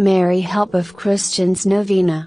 Mary Help of Christians Novena.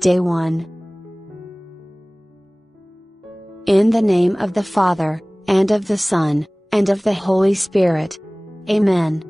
Day 1. In the name of the Father, and of the Son, and of the Holy Spirit. Amen.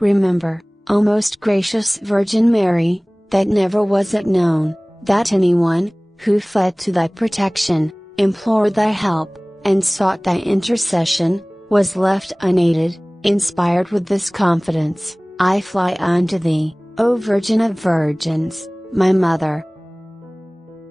Remember, O most gracious Virgin Mary, that never was it known, that anyone, who fled to thy protection, implored thy help, and sought thy intercession, was left unaided, inspired with this confidence, I fly unto thee, O Virgin of Virgins, my Mother.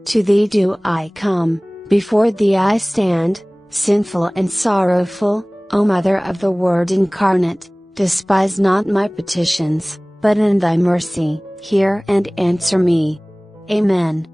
To thee do I come, before thee I stand, sinful and sorrowful, O Mother of the Word incarnate, despise not my petitions, but in thy mercy, hear and answer me. Amen.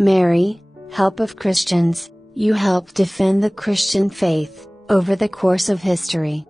Mary, help of Christians, you help defend the Christian faith, over the course of history.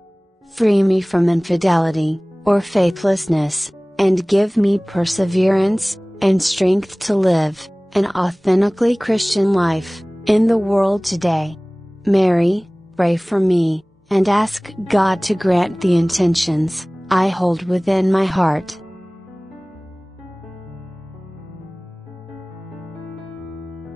Free me from infidelity, or faithlessness, and give me perseverance, and strength to live, an authentically Christian life, in the world today. Mary, pray for me, and ask God to grant the intentions I hold within my heart.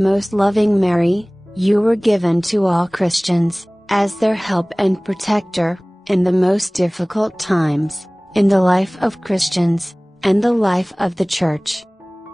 Most loving Mary, you were given to all Christians, as their help and protector, in the most difficult times, in the life of Christians, and the life of the Church.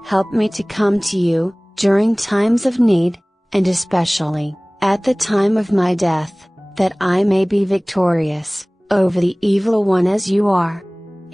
Help me to come to you, during times of need, and especially, at the time of my death, that I may be victorious, over the evil one as you are.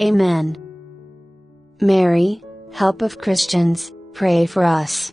Amen. Mary, help of Christians, pray for us.